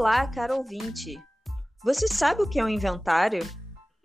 Olá, caro ouvinte. Você sabe o que é um inventário?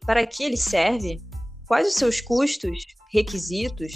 Para que ele serve? Quais os seus custos, requisitos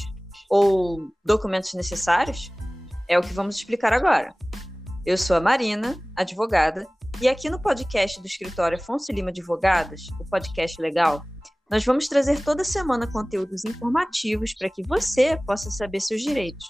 ou documentos necessários? É o que vamos explicar agora. Eu sou a Marina, advogada, e aqui no podcast do escritório Afonso Lima Advogados, o podcast legal, nós vamos trazer toda semana conteúdos informativos para que você possa saber seus direitos.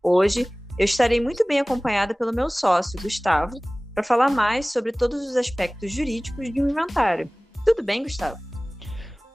Hoje, eu estarei muito bem acompanhada pelo meu sócio, Gustavo, para falar mais sobre todos os aspectos jurídicos de um inventário. Tudo bem, Gustavo?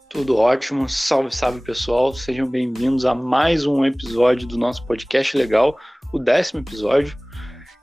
Tudo ótimo. Salve, salve, pessoal. Sejam bem-vindos a mais um episódio do nosso podcast legal, o décimo episódio.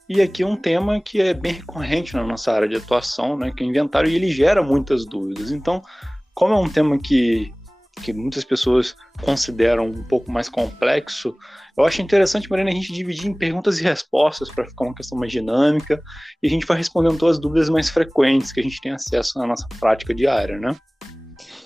E aqui um tema que é bem recorrente na nossa área de atuação, né, que é o inventário, e ele gera muitas dúvidas. Então, como é um tema que, que muitas pessoas consideram um pouco mais complexo, eu acho interessante, Marina, a gente dividir em perguntas e respostas para ficar uma questão mais dinâmica e a gente vai respondendo todas as dúvidas mais frequentes que a gente tem acesso na nossa prática diária, né?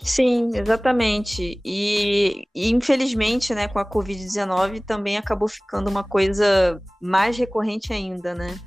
Sim, exatamente. E, e, infelizmente, né, com a Covid-19 também acabou ficando uma coisa mais recorrente ainda, né?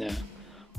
É.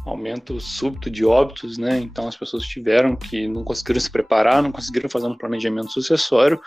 Aumento súbito de óbitos, né? Então as pessoas tiveram que não conseguiram se preparar, não conseguiram fazer um planejamento sucessório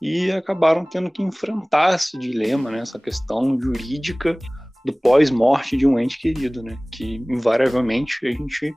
e acabaram tendo que enfrentar esse dilema, né? Essa questão jurídica do pós-morte de um ente querido, né? Que invariavelmente a gente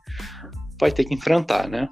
vai ter que enfrentar, né?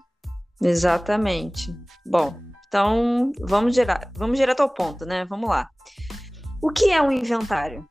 Exatamente. Bom, então vamos direto, vamos direto ao ponto, né? Vamos lá. O que é um inventário?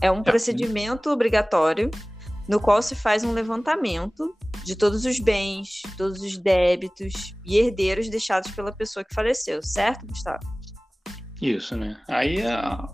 É um é. procedimento obrigatório no qual se faz um levantamento de todos os bens, todos os débitos e herdeiros deixados pela pessoa que faleceu, certo, Gustavo? Isso, né? Aí a,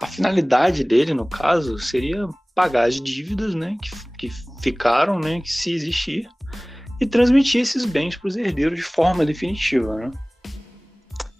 a finalidade dele, no caso, seria pagar as dívidas, né, que, que ficaram, né, que se existir, e transmitir esses bens para os herdeiros de forma definitiva, né?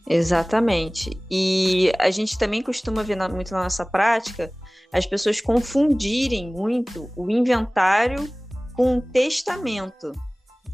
Exatamente. E a gente também costuma ver na, muito na nossa prática as pessoas confundirem muito o inventário com o testamento.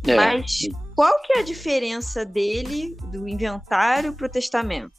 É. Mas qual que é a diferença dele, do inventário, para o testamento?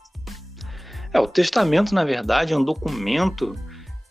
É, o testamento, na verdade, é um documento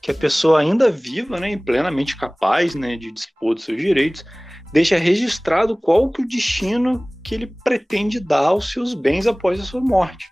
que a pessoa ainda viva né, e plenamente capaz né, de dispor dos seus direitos, deixa registrado qual que é o destino que ele pretende dar aos seus bens após a sua morte.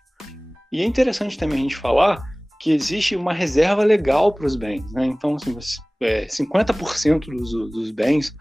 E é interessante também a gente falar que existe uma reserva legal para os bens. Né? Então, assim, é, 50% dos, dos bens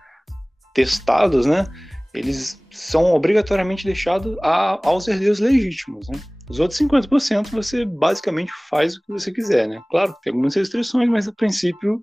testados, né, eles são obrigatoriamente deixados a, aos herdeiros legítimos. Né? Os outros 50% você basicamente faz o que você quiser. Né? Claro, tem algumas restrições, mas a princípio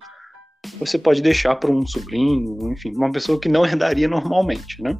você pode deixar para um sobrinho, enfim, uma pessoa que não herdaria normalmente, né?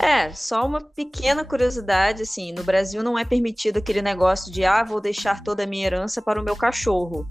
É, só uma pequena curiosidade, assim, no Brasil não é permitido aquele negócio de, ah, vou deixar toda a minha herança para o meu cachorro.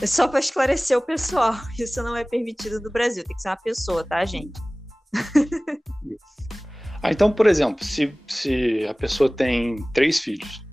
É só para esclarecer o pessoal, isso não é permitido no Brasil, tem que ser uma pessoa, tá, gente? ah, então, por exemplo, se, se a pessoa tem três filhos,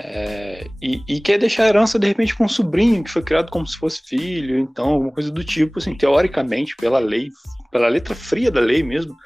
é, e, e, quer deixar a herança de repente com um sobrinho que foi criado como se fosse filho, então alguma coisa do tipo, assim, teoricamente, pela lei, pela letra fria da lei mesmo,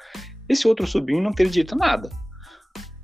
esse outro sobrinho não teria direito a nada,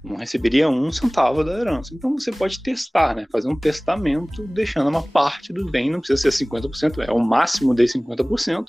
não receberia um centavo da herança. Então você pode testar, né, fazer um testamento deixando uma parte do bem, não precisa ser 50%, é o máximo de 50%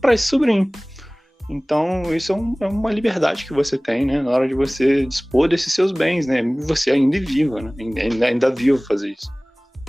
para esse sobrinho. Então, isso é, um, é, uma liberdade que você tem, né? Na hora de você dispor desses seus bens, né? Você ainda é viva, né? Ainda, ainda vivo fazer isso.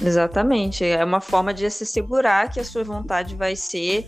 Exatamente. É uma forma de se segurar que a sua vontade vai ser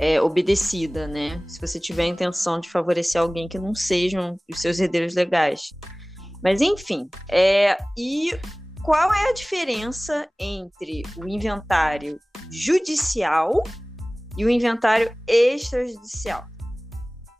é, obedecida, né? Se você tiver a intenção de favorecer alguém que não sejam os seus herdeiros legais. Mas, enfim. É, e qual é a diferença entre o inventário judicial e o inventário extrajudicial?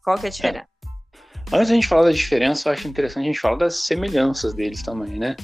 Qual que é a diferença? É. Antes da gente falar da diferença, eu acho interessante a gente falar das semelhanças deles também, né?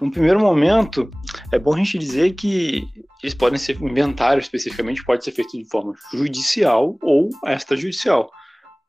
No primeiro momento, é bom a gente dizer que eles podem ser, o inventário especificamente pode ser feito de forma judicial ou extrajudicial.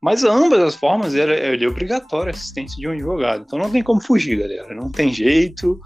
Mas ambas as formas ele é obrigatória a assistência de um advogado. Então não tem como fugir, galera. Não tem jeito.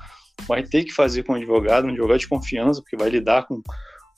Vai ter que fazer com um advogado, um advogado de confiança, porque vai lidar com,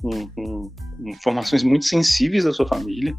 com, com informações muito sensíveis da sua família.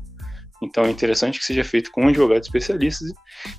Então é interessante que seja feito com um advogado especialista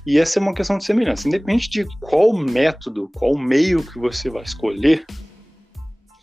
e essa é uma questão de semelhança. Independente de qual método, qual meio que você vai escolher,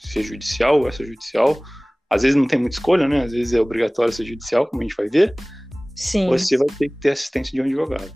se é judicial ou extrajudicial, às vezes não tem muita escolha, né? Às vezes é obrigatório ser judicial, como a gente vai ver. Sim. você vai ter que ter assistência de um advogado.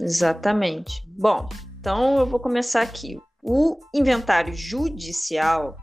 Exatamente. Bom, então eu vou começar aqui. O inventário judicial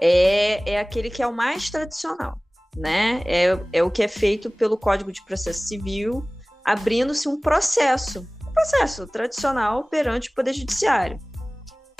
é, é aquele que é o mais tradicional, né? É, é o que é feito pelo Código de Processo Civil, abrindo-se um processo, um processo tradicional perante o Poder Judiciário.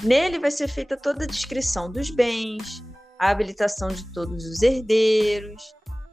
Nele vai ser feita toda a descrição dos bens, a habilitação de todos os herdeiros,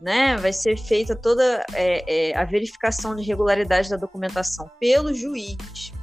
né? Vai ser feita toda é, é, a verificação de regularidade da documentação pelo juiz.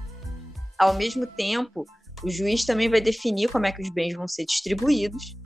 Ao mesmo tempo, o juiz também vai definir como é que os bens vão ser distribuídos.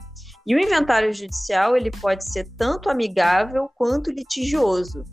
E o inventário judicial ele pode ser tanto amigável quanto litigioso.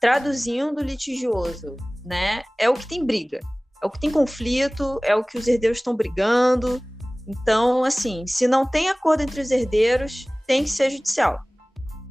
Traduzindo litigioso, né? É o que tem briga, é o que tem conflito, é o que os herdeiros estão brigando. Então, assim, se não tem acordo entre os herdeiros, tem que ser judicial.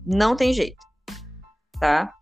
Não tem jeito, tá?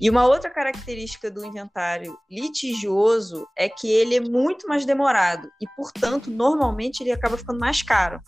E uma outra característica do inventário litigioso é que ele é muito mais demorado e, portanto, normalmente ele acaba ficando mais caro.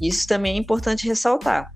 Isso também é importante ressaltar.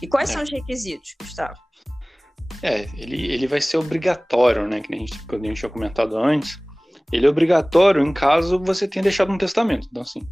E quais é. são os requisitos, Gustavo? É, ele, ele vai ser obrigatório, né? Que a gente, que a gente tinha comentado antes. Ele é obrigatório em caso você tenha deixado um testamento. Então, assim,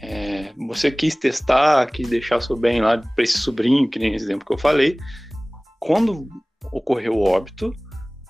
é, você quis testar, quis deixar seu bem lá para esse sobrinho, que nem esse exemplo que eu falei. Quando ocorreu o óbito,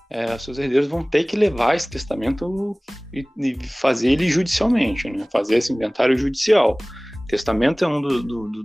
é, seus herdeiros vão ter que levar esse testamento e, e fazer ele judicialmente, né? fazer esse inventário judicial. Testamento é um do, do, do,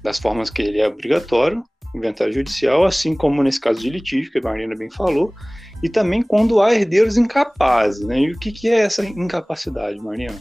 das formas que ele é obrigatório, inventário judicial, assim como nesse caso de litígio, que a Marina bem falou, e também quando há herdeiros incapazes. Né? E o que, que é essa incapacidade, Marina?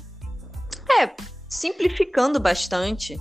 É, simplificando bastante,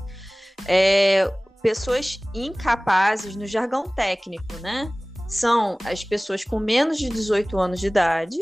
é, pessoas incapazes no jargão técnico, né? São as pessoas com menos de 18 anos de idade,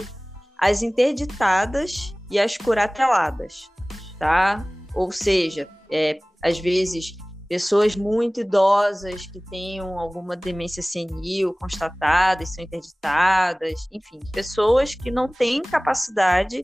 as interditadas e as curateladas, tá? ou seja, é, às vezes pessoas muito idosas que tenham alguma demência senil constatada e são interditadas, enfim, pessoas que não têm capacidade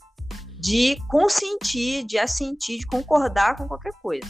de consentir, de assentir, de concordar com qualquer coisa,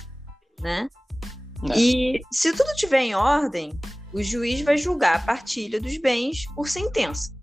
né? É. E se tudo estiver em ordem, o juiz vai julgar a partilha dos bens por sentença.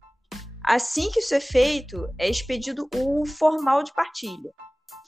Assim que isso é feito, é expedido o formal de partilha,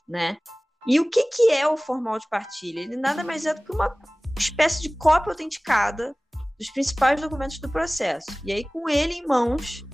né? E o que, que é o formal de partilha? Ele nada mais é do que uma espécie de cópia autenticada dos principais documentos do processo. E aí, com ele em mãos,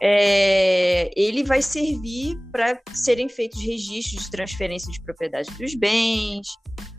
é, ele vai servir para serem feitos registros de transferência de propriedade dos bens,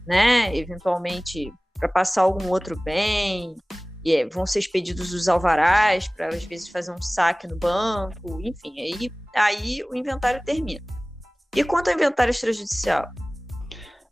né? Eventualmente para passar algum outro bem. E, é, vão ser expedidos os alvarás para às vezes fazer um saque no banco, enfim, aí, aí o inventário termina. E quanto ao inventário extrajudicial?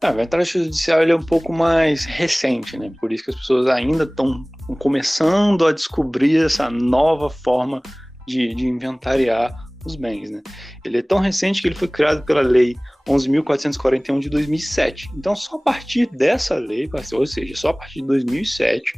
Ah, o inventário extrajudicial ele é um pouco mais recente, né? Por isso que as pessoas ainda estão começando a descobrir essa nova forma de, de inventariar os bens, né? Ele é tão recente que ele foi criado pela Lei 11.441 de 2007. Então, só a partir dessa lei, ou seja, só a partir de 2007,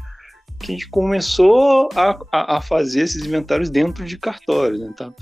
que a gente começou a, a, a fazer esses inventários dentro de cartórios, né? Tá?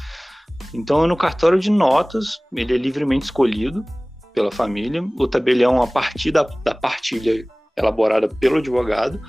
Então, no cartório de notas, ele é livremente escolhido pela família. O tabelião, a partir da, da partilha elaborada pelo advogado,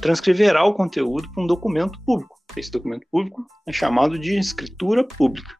transcreverá o conteúdo para um documento público. Esse documento público é chamado de escritura pública.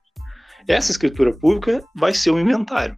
Essa escritura pública vai ser o inventário.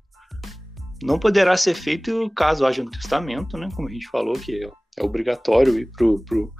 Não poderá ser feito caso haja um testamento, né, como a gente falou, que é, é obrigatório ir para o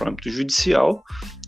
âmbito judicial,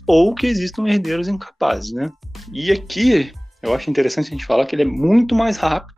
ou que existam herdeiros incapazes. Né? E aqui eu acho interessante a gente falar que ele é muito mais rápido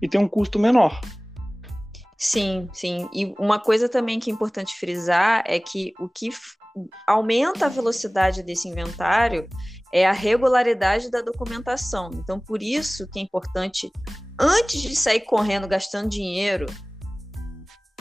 e tem um custo menor. Sim, sim. E uma coisa também que é importante frisar é que o que aumenta a velocidade desse inventário é a regularidade da documentação. Então, por isso que é importante, antes de sair correndo gastando dinheiro,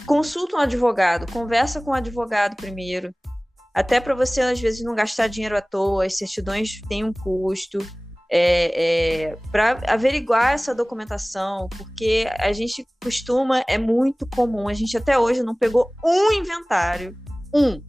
consulta um advogado, conversa com o advogado primeiro, até para você às vezes não gastar dinheiro à toa, as certidões têm um custo é, é, para averiguar essa documentação, porque a gente costuma, é muito comum, a gente até hoje não pegou um inventário, um.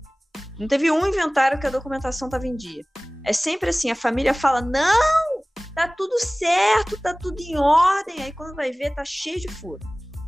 Não teve um inventário que a documentação estava em dia. É sempre assim, a família fala, não, tá tudo certo, tá tudo em ordem, aí quando vai ver, tá cheio de furo.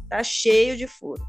Tá cheio de furo.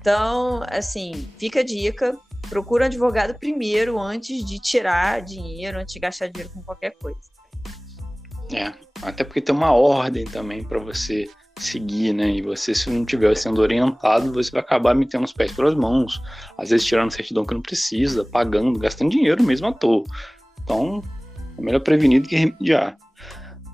Então, assim, fica a dica, Procura um advogado primeiro antes de tirar dinheiro, antes de gastar dinheiro com qualquer coisa. É, até porque tem uma ordem também para você seguir, né? E você, se não estiver sendo orientado, você vai acabar metendo os pés pelas mãos, às vezes tirando certidão que não precisa, pagando, gastando dinheiro mesmo à toa. Então, é melhor prevenir do que remediar.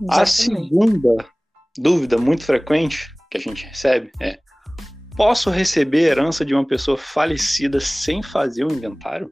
Exatamente. A segunda dúvida muito frequente que a gente recebe é: posso receber herança de uma pessoa falecida sem fazer o inventário?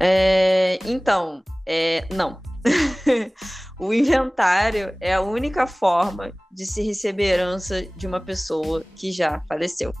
É, então, é, não. o inventário é a única forma de se receber herança de uma pessoa que já faleceu.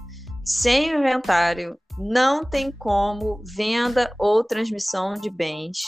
Sem o inventário, não tem como venda ou transmissão de bens,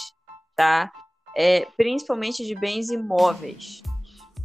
tá? É, principalmente de bens imóveis.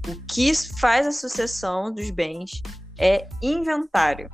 O que faz a sucessão dos bens é inventário,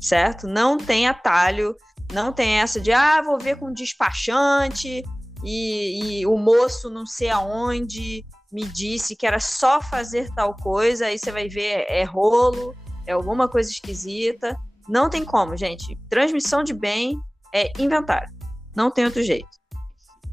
certo? Não tem atalho, não tem essa de, ah, vou ver com despachante, e, e o moço não sei aonde me disse que era só fazer tal coisa, aí você vai ver é rolo, é alguma coisa esquisita. Não tem como, gente. Transmissão de bem é inventário. Não tem outro jeito.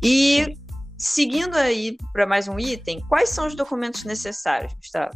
E seguindo aí para mais um item, quais são os documentos necessários, Gustavo?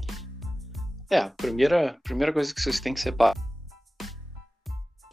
É, a primeira, primeira coisa que vocês têm que separar.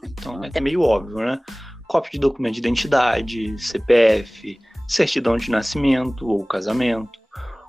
Então, é meio óbvio, né? Cópia de documento de identidade, CPF, certidão de nascimento ou casamento,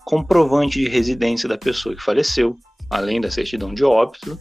comprovante de residência da pessoa que faleceu, além da certidão de óbito,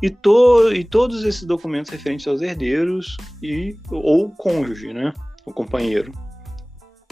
e, to e todos esses documentos referentes aos herdeiros e ou cônjuge, né, o companheiro,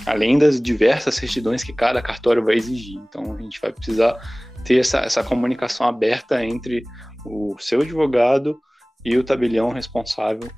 além das diversas certidões que cada cartório vai exigir. Então a gente vai precisar ter essa, essa comunicação aberta entre o seu advogado e o tabelião responsável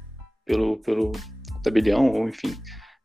pelo, pelo, tabelião, ou enfim,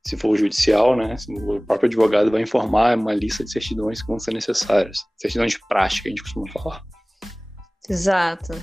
se for judicial, né, o próprio advogado vai informar uma lista de certidões que vão ser necessárias, certidões de prática, a gente costuma falar. Exato.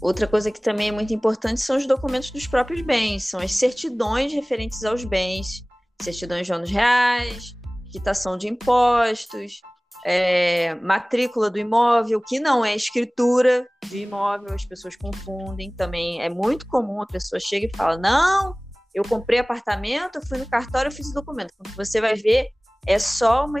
Outra coisa que também é muito importante são os documentos dos próprios bens, são as certidões referentes aos bens, certidões de anos reais, quitação de impostos, é, matrícula do imóvel, que não é escritura de imóvel, as pessoas confundem também. É muito comum a pessoa chega e fala: não, eu comprei apartamento, fui no cartório, fiz o documento. Quando você vai ver, é só uma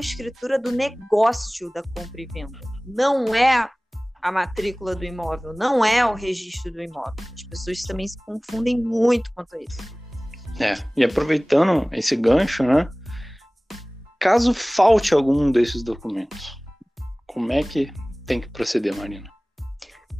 escritura do negócio da compra e venda. Não é a matrícula do imóvel, não é o registro do imóvel. As pessoas também se confundem muito quanto a isso. É, e aproveitando esse gancho, né? Caso falte algum desses documentos, como é que tem que proceder, Marina?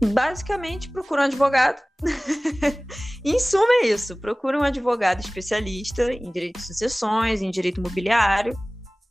Basicamente procura um advogado. em suma é isso, procura um advogado especialista em direito de sucessões, em direito imobiliário,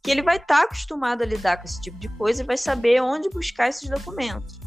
que ele vai estar tá acostumado a lidar com esse tipo de coisa e vai saber onde buscar esses documentos.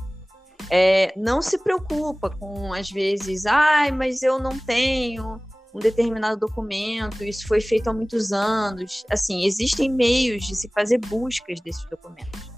É, não se preocupa com, às vezes, ai, mas eu não tenho um determinado documento, isso foi feito há muitos anos. Assim, existem meios de se fazer buscas desses documentos.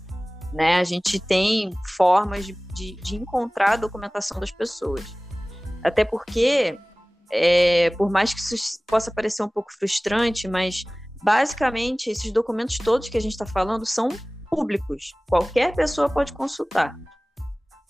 Né? A gente tem formas de, de, de encontrar a documentação das pessoas. Até porque, é, por mais que isso possa parecer um pouco frustrante, mas basicamente esses documentos todos que a gente está falando são públicos. Qualquer pessoa pode consultar.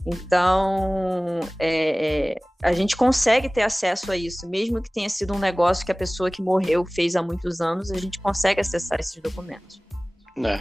Então, é, é, a gente consegue ter acesso a isso, mesmo que tenha sido um negócio que a pessoa que morreu fez há muitos anos, a gente consegue acessar esses documentos. É.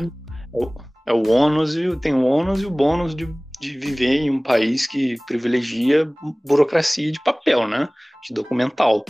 É o ônus e tem o ônus e o bônus de, de viver em um país que privilegia burocracia de papel, né? De documental.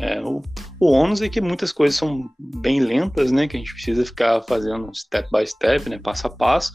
É, o, o ônus é que muitas coisas são bem lentas, né? Que a gente precisa ficar fazendo step by step, né? Passo a passo.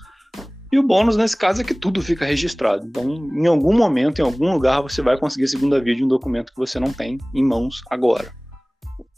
E o bônus nesse caso é que tudo fica registrado. Então, em algum momento, em algum lugar, você vai conseguir a segunda via de um documento que você não tem em mãos agora.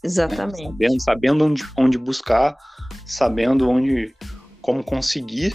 Exatamente. Né? Sabendo, sabendo onde, onde buscar, sabendo onde como conseguir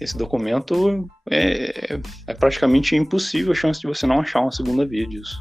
esse documento, é, é praticamente impossível a chance de você não achar uma segunda via disso.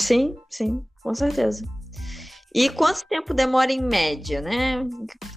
Sim, sim, com certeza. E quanto tempo demora em média, né?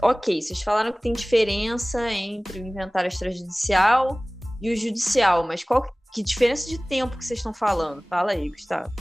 Ok, vocês falaram que tem diferença entre o inventário extrajudicial e o judicial, mas qual que diferença de tempo que vocês estão falando? Fala aí, Gustavo.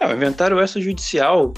É, o inventário extrajudicial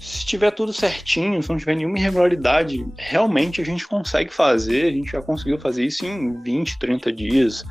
se tiver tudo certinho, se não tiver nenhuma irregularidade, realmente a gente consegue fazer, a gente já conseguiu fazer isso em 20, 30 dias.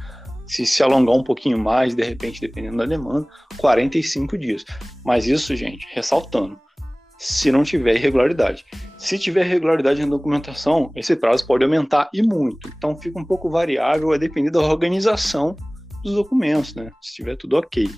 Se se alongar um pouquinho mais, de repente, dependendo da demanda, 45 dias. Mas isso, gente, ressaltando, se não tiver irregularidade. Se tiver irregularidade na documentação, esse prazo pode aumentar e muito. Então fica um pouco variável, a depender da organização dos documentos, né? Se tiver tudo ok.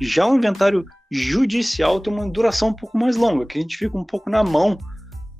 Já o inventário judicial tem uma duração um pouco mais longa, que a gente fica um pouco na mão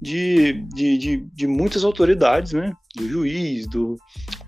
de, de, de, de muitas autoridades, né? Do juiz, do,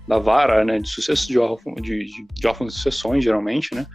da vara, né? De sucesso de órfãos de, de, de órfãos de sucessões, geralmente, né?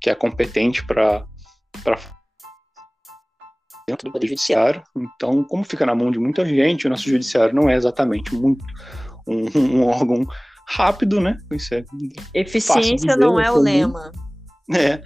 Que é competente para dentro do Poder Judiciário. Então, como fica na mão de muita gente, o nosso Judiciário não é exatamente muito um, um órgão rápido, né? Isso é Eficiência não é o lema. É.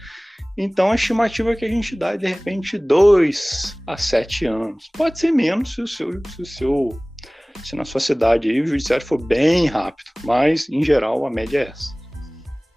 Então, a estimativa que a gente dá é, de repente, dois a sete anos. Pode ser menos se o seu, se, o seu, se na sua cidade aí, o judiciário for bem rápido, mas, em geral, a média é essa.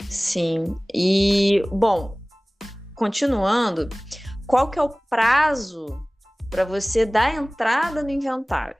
Sim. E, bom, continuando, qual que é o prazo para você dar entrada no inventário,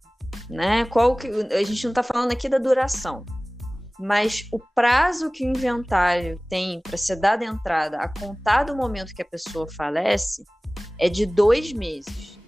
né? Qual que a gente não está falando aqui da duração, mas o prazo que o inventário tem para ser dado entrada a contar do momento que a pessoa falece é de dois meses.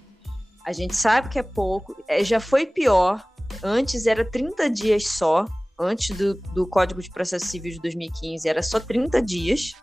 A gente sabe que é pouco, é, já foi pior. Antes era 30 dias só, antes do, do Código de Processo Civil de 2015 era só 30 dias,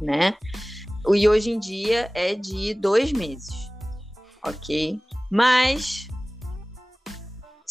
né? E hoje em dia é de dois meses, ok? Mas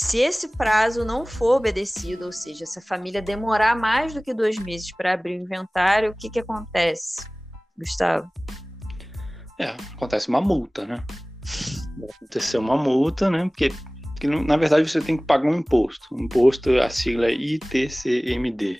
se esse prazo não for obedecido, ou seja, se a família demorar mais do que dois meses para abrir o inventário, o que, que acontece, Gustavo? É, acontece uma multa, né? Vai acontecer uma multa, né? Porque, porque, na verdade você tem que pagar um imposto. O imposto, a sigla é ITCMD,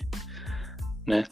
né?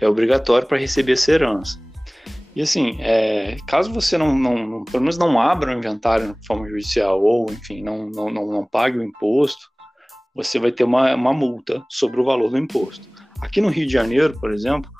É obrigatório para receber essa herança. E assim, é, caso você não, não, não, pelo menos não abra o inventário de forma judicial, ou enfim, não, não, não, não pague o imposto, você vai ter uma, uma multa sobre o valor do imposto. Aqui no Rio de Janeiro, por exemplo,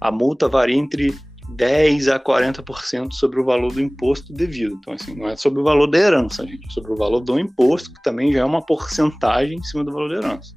a multa varia entre 10 a 40% sobre o valor do imposto devido. Então, assim, não é sobre o valor da herança, gente, é sobre o valor do imposto, que também já é uma porcentagem em cima do valor da herança.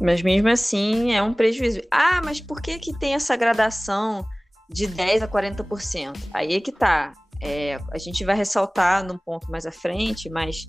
Mas mesmo assim é um prejuízo. Ah, mas por que, que tem essa gradação? De 10% a 40%. Aí é que tá. É, a gente vai ressaltar num ponto mais à frente, mas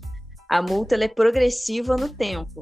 a multa é progressiva no tempo.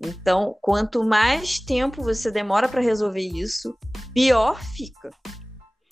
Então, quanto mais tempo você demora para resolver isso, pior fica.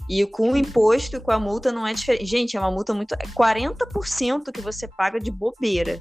E com o imposto e com a multa não é diferente. Gente, é uma multa muito. 40% que você paga de bobeira.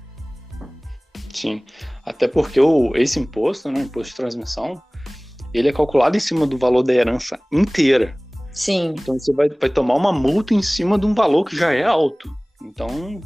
Sim. Até porque o, esse imposto, né, imposto de transmissão, ele é calculado em cima do valor da herança inteira. Sim. Então você vai, vai tomar uma multa em cima de um valor que já é alto. Então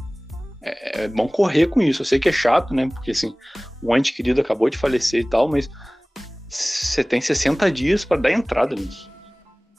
é, é bom correr com isso. Eu sei que é chato, né? Porque assim, um ente querido acabou de falecer e tal, mas você tem 60 dias para dar entrada nisso.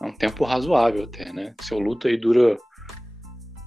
É um tempo razoável até, né? Seu luto aí dura,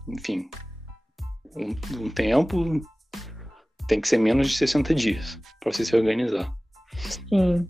enfim, um, um tempo, tem que ser menos de 60 dias para você se organizar. Sim.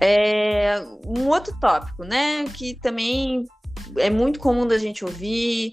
É, um outro tópico, né, que também é muito comum da gente ouvir.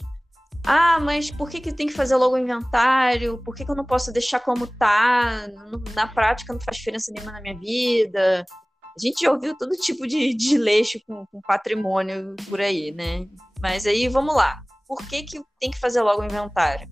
Ah, mas por que, que tem que fazer logo o inventário? Por que, que eu não posso deixar como tá? Na prática não faz diferença nenhuma na minha vida. A gente já ouviu todo tipo de, de leixo com, com patrimônio por aí, né? Mas aí vamos lá. Por que, que tem que fazer logo o inventário?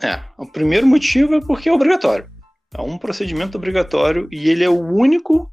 É, o primeiro motivo é porque é obrigatório. É um procedimento obrigatório e ele é o único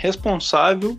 responsável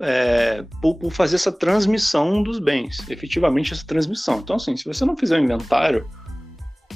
é, por, por, fazer essa transmissão dos bens, efetivamente essa transmissão. Então, assim, se você não fizer o inventário,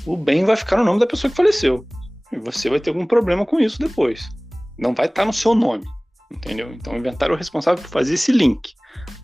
o bem vai ficar no nome da pessoa que faleceu. E você vai ter algum problema com isso depois. Não vai estar no seu nome, entendeu? Então, o inventário é o responsável por fazer esse link,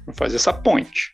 por fazer essa ponte.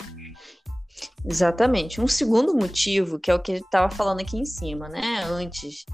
Exatamente. Um segundo motivo, que é o que estava falando aqui em cima, né, antes,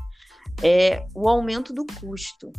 é o aumento do custo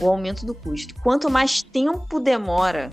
o aumento do custo. Quanto mais tempo demora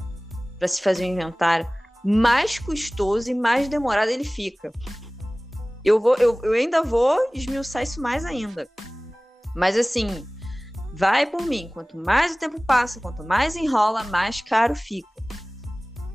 para se fazer o inventário, mais custoso e mais demorado ele fica. Eu, vou, eu, eu ainda vou esmiuçar isso mais ainda. Mas assim, vai por mim. Quanto mais o tempo passa, quanto mais enrola, mais caro fica.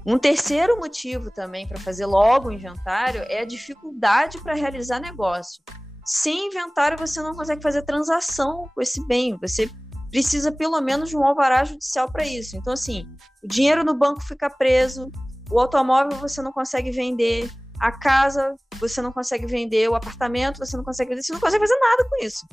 Um terceiro motivo também para fazer logo o inventário é a dificuldade para realizar negócio. Sem inventário, você não consegue fazer transação com esse bem. Você precisa pelo menos de um alvará judicial para isso. Então, assim, o dinheiro no banco fica preso, o automóvel você não consegue vender, a casa você não consegue vender, o apartamento você não consegue vender, você não consegue fazer nada com isso.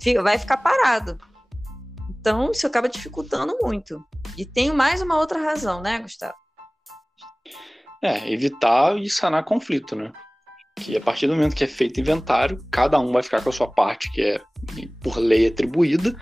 Fica, vai ficar parado. Então, isso acaba dificultando muito. E tem mais uma outra razão, né, Gustavo? É, evitar e sanar conflito, né? Que a partir do momento que é feito inventário, cada um vai ficar com a sua parte, que é por lei atribuída.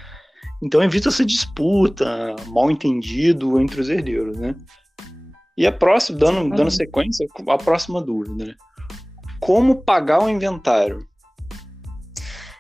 Então evita essa disputa, mal entendido entre os herdeiros, né? E a próxima, dando, dando sequência, a próxima dúvida, né? Como pagar o inventário?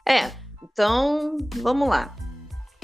É, então vamos lá.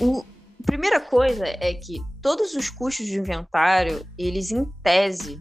O, a primeira coisa é que todos os custos de inventário, eles em tese,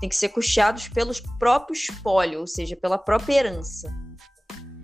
têm que ser custeados pelos próprios espólio, ou seja, pela própria herança.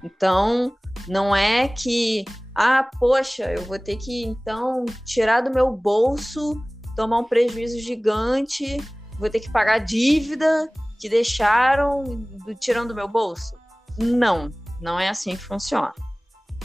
Então, não é que, ah, poxa, eu vou ter que então tirar do meu bolso, tomar um prejuízo gigante, vou ter que pagar a dívida que deixaram do, tirando do meu bolso. Não, não é assim que funciona.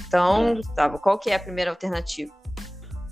Então, Gustavo, qual que é a primeira alternativa?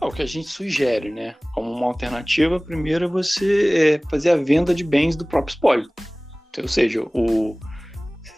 É o que a gente sugere, né? Como uma alternativa, primeiro é você é, fazer a venda de bens do próprio espólio. Ou seja, o,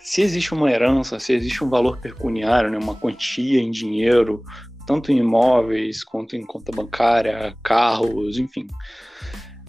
se existe uma herança, se existe um valor pecuniário, né, uma quantia em dinheiro, tanto em imóveis quanto em conta bancária, carros, enfim,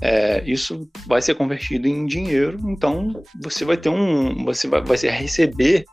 é, isso vai ser convertido em dinheiro, então você vai ter um, você vai, vai receber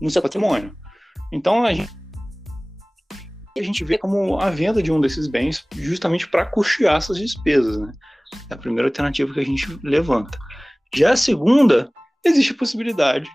no seu patrimônio. Então a gente a gente vê como a venda de um desses bens justamente para custear essas despesas, né? É a primeira alternativa que a gente levanta. Já a segunda, existe a possibilidade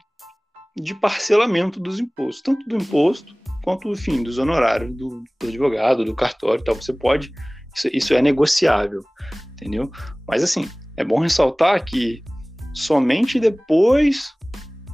de parcelamento dos impostos, tanto do imposto quanto, enfim, dos honorários do, do advogado, do cartório e tal. Você pode, isso, isso é negociável, entendeu? Mas, assim, é bom ressaltar que somente depois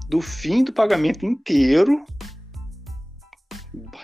do fim do pagamento inteiro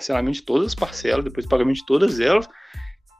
parcelamento de todas as parcelas, depois pagamento de todas elas,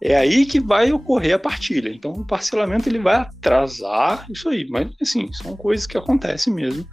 é aí que vai ocorrer a partilha. Então, o parcelamento ele vai atrasar isso aí, mas assim, são coisas que acontecem mesmo,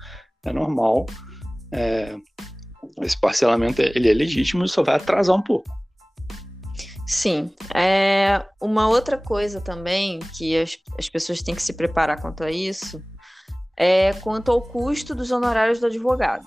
é normal. É, esse parcelamento ele é legítimo, só vai atrasar um pouco. Sim. É, uma outra coisa também que as, as pessoas têm que se preparar quanto a isso é quanto ao custo dos honorários do advogado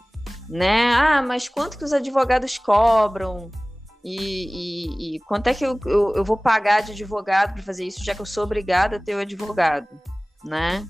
né? Ah, mas quanto que os advogados cobram? E, e, e quanto é que eu, eu, eu, vou pagar de advogado para fazer isso, já que eu sou obrigada a ter o advogado, né?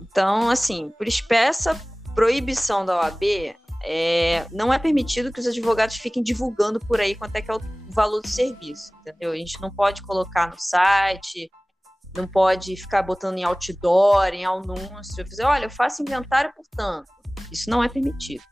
Então, assim, por espessa proibição da OAB, é, não é permitido que os advogados fiquem divulgando por aí quanto é que é o valor do serviço, entendeu? A gente não pode colocar no site, não pode ficar botando em outdoor, em anúncio, dizer, olha, eu faço inventário por tanto. Isso não é permitido.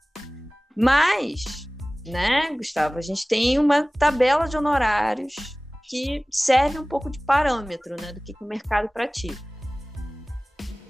Mas, né, Gustavo, a gente tem uma tabela de honorários que serve um pouco de parâmetro, né, do que, que o mercado pratica.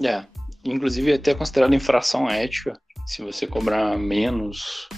É, inclusive até considerado infração ética se você cobrar menos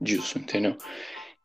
disso, entendeu?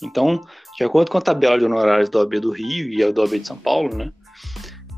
Então, de acordo com a tabela de honorários do OAB do Rio e a do OAB de São Paulo, né,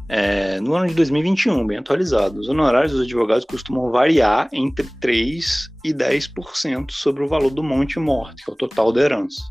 é, no ano de 2021, bem atualizado, os honorários dos advogados costumam variar entre 3% e 10% sobre o valor do monte morte, que é o total da herança.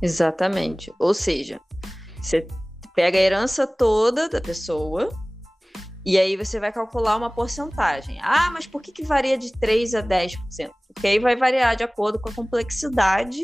Exatamente. Ou seja, você pega a herança toda da pessoa e aí você vai calcular uma porcentagem. Ah, mas por que, que varia de 3% a 10%? Porque aí vai variar de acordo com a complexidade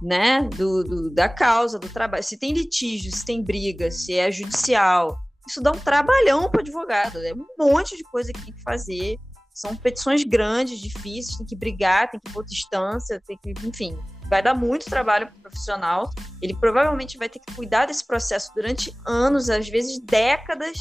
né, do, do, da causa, do trabalho. Se tem litígio, se tem briga, se é judicial, isso dá um trabalhão para o advogado. É um monte de coisa que tem que fazer. São petições grandes, difíceis, tem que brigar, tem que ir para distância, tem que, enfim, vai dar muito trabalho para o profissional. Ele provavelmente vai ter que cuidar desse processo durante anos, às vezes décadas.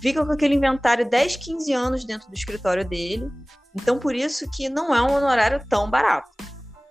Fica com aquele inventário 10, 15 anos dentro do escritório dele. Então, por isso que não é um honorário tão barato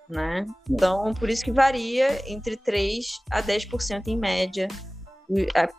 né? Então, por isso que varia entre 3 a 10% em média,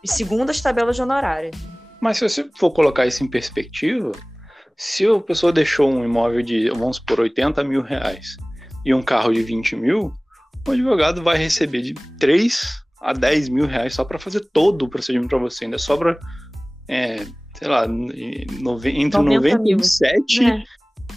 segundo as tabelas de honorário. Mas se você for colocar isso em perspectiva, se a pessoa deixou um imóvel de, vamos supor, 80 mil reais e um carro de 20 mil, o advogado vai receber de 3 a 10 mil reais só para fazer todo o procedimento para você. Ainda sobra, é, sei lá, nove, entre 97 mil.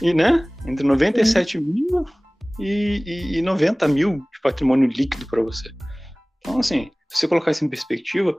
e, né? Entre 97 Sim. mil e, e, e 90 mil de patrimônio líquido para você. Então, assim, se você colocar isso em perspectiva,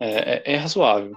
é, é, é razoável.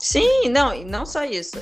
Sim, não, e não só isso.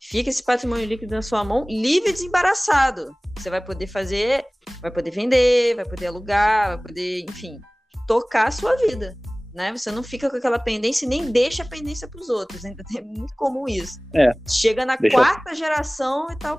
Fica esse patrimônio líquido na sua mão, livre e desembaraçado. Você vai poder fazer, vai poder vender, vai poder alugar, vai poder, enfim, tocar a sua vida. Né? Você não fica com aquela pendência e nem deixa a pendência para os outros. Ainda é muito comum isso. É, Chega na deixa... quarta geração e tá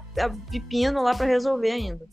pepino lá para resolver ainda.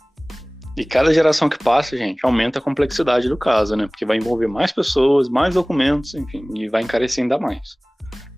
E cada geração que passa, gente, aumenta a complexidade do caso, né? Porque vai envolver mais pessoas, mais documentos, enfim, e vai encarecer ainda mais.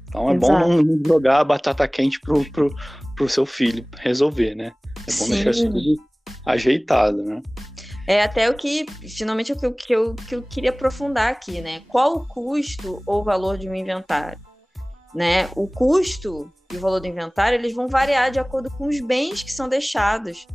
Então é Exato. bom não jogar a batata quente pro, pro, pro seu filho resolver, né? É bom Sim. deixar isso tudo ajeitado, né? É até o que, finalmente, o que eu, que, eu, que eu queria aprofundar aqui, né? Qual o custo ou valor de um inventário? Né? O custo e o valor do inventário, eles vão variar de acordo com os bens que são deixados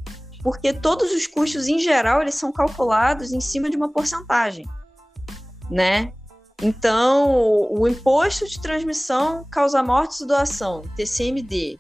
porque todos os custos, em geral, eles são calculados em cima de uma porcentagem, né? Então, o imposto de transmissão causa mortes e doação, TCMD.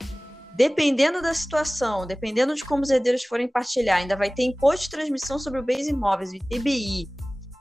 Dependendo da situação, dependendo de como os herdeiros forem partilhar, ainda vai ter imposto de transmissão sobre bens imóveis, o ITBI,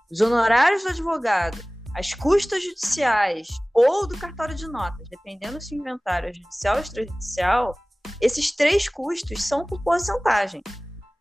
os honorários do advogado, as custas judiciais ou do cartório de notas, dependendo se o inventário é judicial ou extrajudicial, esses três custos são por porcentagem.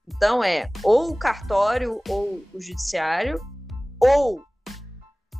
Então é ou o cartório ou o judiciário, ou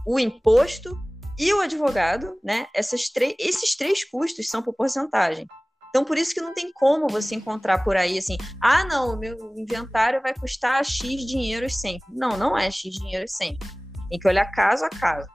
o imposto e o advogado, né? Essas esses três custos são por porcentagem. Então, por isso que não tem como você encontrar por aí assim, ah, não, o meu inventário vai custar X dinheiro sempre. Não, não é X dinheiro sempre. Tem que olhar caso a caso.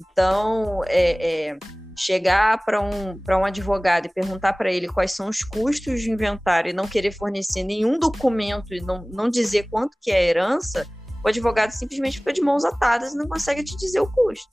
Então, é, é chegar para um, um advogado e perguntar para ele quais são os custos de inventário e não querer fornecer nenhum documento e não, não dizer quanto que é a herança, o advogado simplesmente fica de mãos atadas e não consegue te dizer o custo.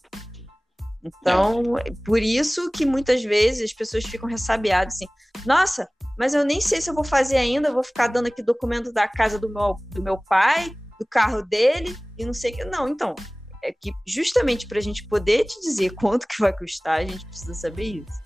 Então, é. por isso que muitas vezes as pessoas ficam ressabiadas assim, nossa, mas eu nem sei se eu vou fazer ainda, vou ficar dando aqui documento da casa do meu, do meu pai, do carro dele, e não sei o que. Não, então, é que justamente para a gente poder te dizer quanto que vai custar, a gente precisa saber isso.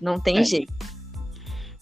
Não tem é. jeito.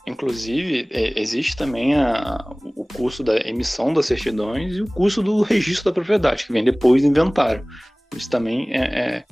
Inclusive, é, existe também a, o custo da emissão das certidões e o custo do registro da propriedade, que vem depois do inventário. Isso também é, é,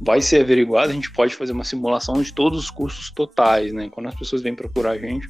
vai ser averiguado, a gente pode fazer uma simulação de todos os custos totais, né? Quando as pessoas vêm procurar a gente,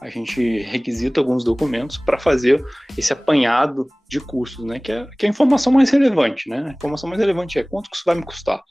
a gente requisita alguns documentos para fazer esse apanhado de custos, né? Que é, que é a informação mais relevante, né? A informação mais relevante é quanto que isso vai me custar.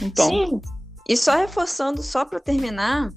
Então. Sim. E só reforçando, só para terminar,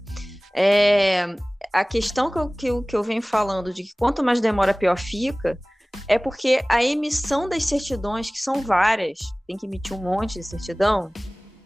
é, a questão que eu, que, eu, que eu venho falando de que quanto mais demora, pior fica, é porque a emissão das certidões, que são várias, tem que emitir um monte de certidão,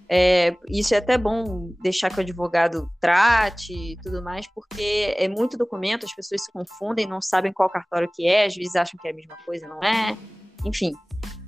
é, isso é até bom deixar que o advogado trate e tudo mais, porque é muito documento, as pessoas se confundem, não sabem qual cartório que é, às vezes acham que é a mesma coisa, não é. Enfim,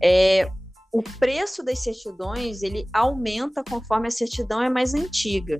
é, o preço das certidões ele aumenta conforme a certidão é mais antiga.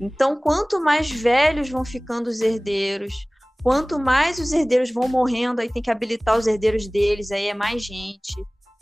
Então, quanto mais velhos vão ficando os herdeiros, quanto mais os herdeiros vão morrendo, aí tem que habilitar os herdeiros deles, aí é mais gente,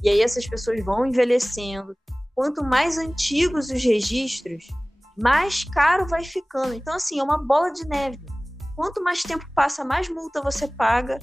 e aí essas pessoas vão envelhecendo quanto mais antigos os registros, mais caro vai ficando. Então, assim, é uma bola de neve. Quanto mais tempo passa, mais multa você paga,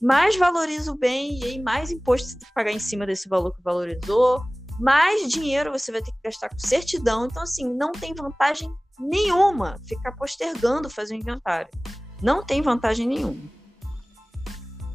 mais valoriza o bem, e aí mais imposto você tem que pagar em cima desse valor que valorizou, mais dinheiro você vai ter que gastar com certidão. Então, assim, não tem vantagem nenhuma ficar postergando fazer o inventário. Não tem vantagem nenhuma.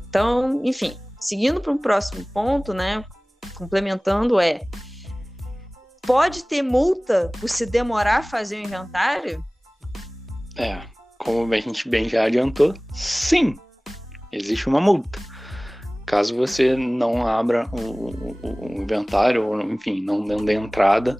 Então, enfim, seguindo para um próximo ponto, né? Complementando, é pode ter multa por se demorar a fazer o inventário? É, como a gente bem já adiantou, sim, existe uma multa. Caso você não abra o, o, o inventário, ou enfim, não dê entrada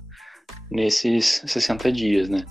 nesses 60 dias, né?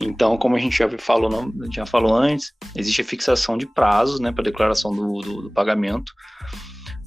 Então, como a gente já falou, já falou antes, existe a fixação de prazos né, para declaração do, do, do pagamento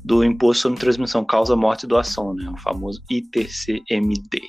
do Imposto sobre Transmissão Causa Morte e Doação, né, o famoso ITCMD.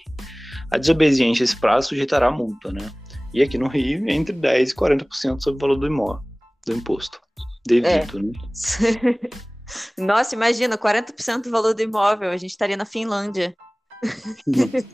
A desobediência a esse prazo sujeitará a multa, né? E aqui no Rio, entre 10% e 40% sobre o valor do imóvel, do imposto devido, é. né? Nossa, imagina, 40% do valor do imóvel, a gente estaria na Finlândia.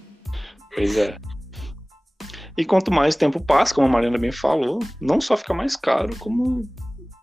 pois é. E quanto mais tempo passa, como a Mariana bem falou, não só fica mais caro, como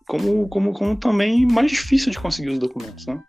como, como, como também mais difícil de conseguir os documentos, né?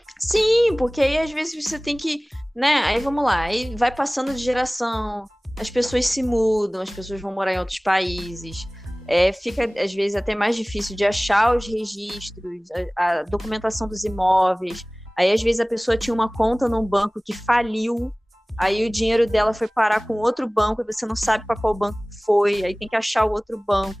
Sim, porque aí às vezes você tem que, né? Aí vamos lá, aí vai passando de geração, as pessoas se mudam, as pessoas vão morar em outros países. É, fica, às vezes, até mais difícil de achar os registros, a, a documentação dos imóveis. Aí, às vezes, a pessoa tinha uma conta num banco que faliu, aí o dinheiro dela foi parar com outro banco, e você não sabe para qual banco foi, aí tem que achar o outro banco,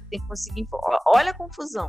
tem que conseguir. Olha a confusão.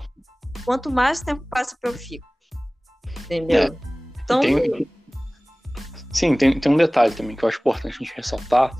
Quanto mais tempo passa, eu fico. Entendeu? É. Então. Tem, sim, tem, tem um detalhe também que eu acho importante a gente ressaltar: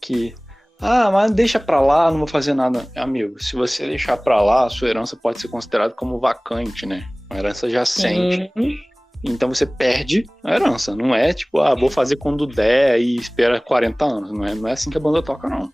que. Ah, mas deixa pra lá, não vou fazer nada. Amigo, se você deixar pra lá, a sua herança pode ser considerada como vacante, né? Uma herança jacente. Uhum. Então você perde a herança. Não é tipo, ah, vou fazer quando der e espera 40 anos. Não é, não é assim que a banda toca, não.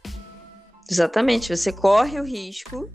Exatamente. Você corre o risco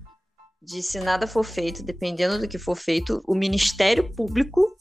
de, se nada for feito, dependendo do que for feito, o Ministério Público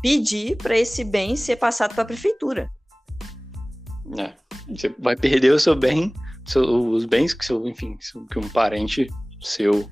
pedir para esse bem ser passado para a prefeitura. É. Você vai perder o seu bem, seu, os bens que seu, enfim, que um parente seu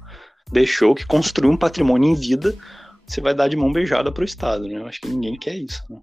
deixou, que construiu um patrimônio em vida você vai dar de mão beijada para o Estado, né? Eu acho que ninguém quer isso. Né?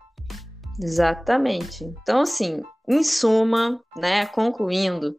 Exatamente. Então, assim, em suma, né, concluindo,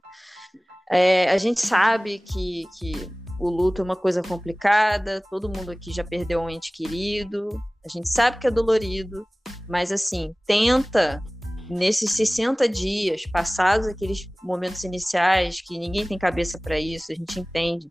é, a gente sabe que, que o luto é uma coisa complicada, todo mundo aqui já perdeu um ente querido, a gente sabe que é dolorido, mas assim, tenta nesses 60 dias, passados aqueles momentos iniciais que ninguém tem cabeça para isso, a gente entende.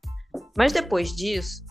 Mas depois disso,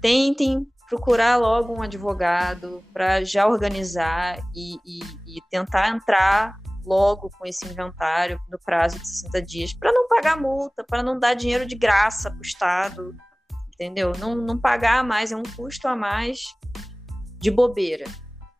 tentem procurar logo um advogado para já organizar e, e, e, tentar entrar logo com esse inventário no prazo de 60 dias, para não pagar multa, para não dar dinheiro de graça para o Estado, entendeu? Não, não pagar mais, é um custo a mais de bobeira,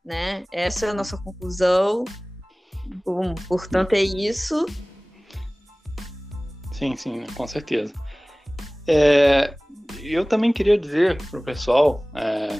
né? Essa é a nossa conclusão. Bom, portanto, é isso. Sim, sim, com certeza. É, eu também queria dizer para o pessoal é,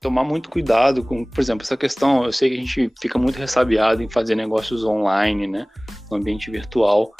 tomar muito cuidado com, por exemplo, essa questão. Eu sei que a gente fica muito ressabiado em fazer negócios online, né, no ambiente virtual,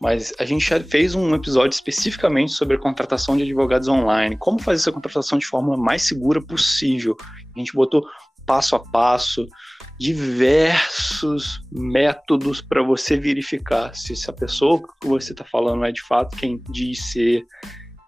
mas a gente já fez um episódio especificamente sobre a contratação de advogados online, como fazer essa contratação de forma mais segura possível. A gente botou passo a passo diversos métodos para você verificar se essa pessoa que você está falando é de fato quem diz ser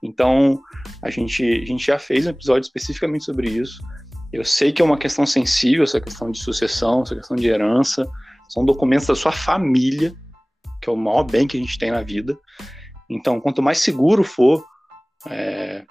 então, a gente, a gente já fez um episódio especificamente sobre isso. Eu sei que é uma questão sensível, essa questão de sucessão, essa questão de herança. São documentos da sua família, que é o maior bem que a gente tem na vida. Então, quanto mais seguro for é,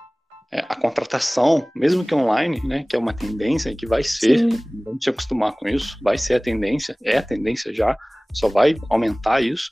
é, a contratação, mesmo que online, né, que é uma tendência que vai ser, Sim. vamos se acostumar com isso, vai ser a tendência, é a tendência já, só vai aumentar isso.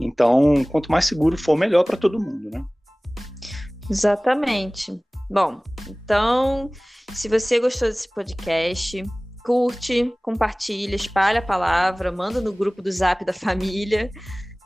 Então, quanto mais seguro for, melhor para todo mundo, né? Exatamente. Bom, então, se você gostou desse podcast, curte, compartilha, espalha a palavra, manda no grupo do Zap da família.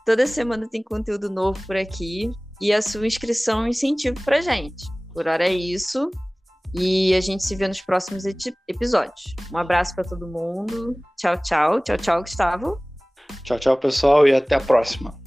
Toda semana tem conteúdo novo por aqui e a sua inscrição é um incentivo pra gente. Por hora é isso. E a gente se vê nos próximos episódios. Um abraço para todo mundo. Tchau, tchau. Tchau, tchau, Gustavo. Tchau, tchau, pessoal, e até a próxima.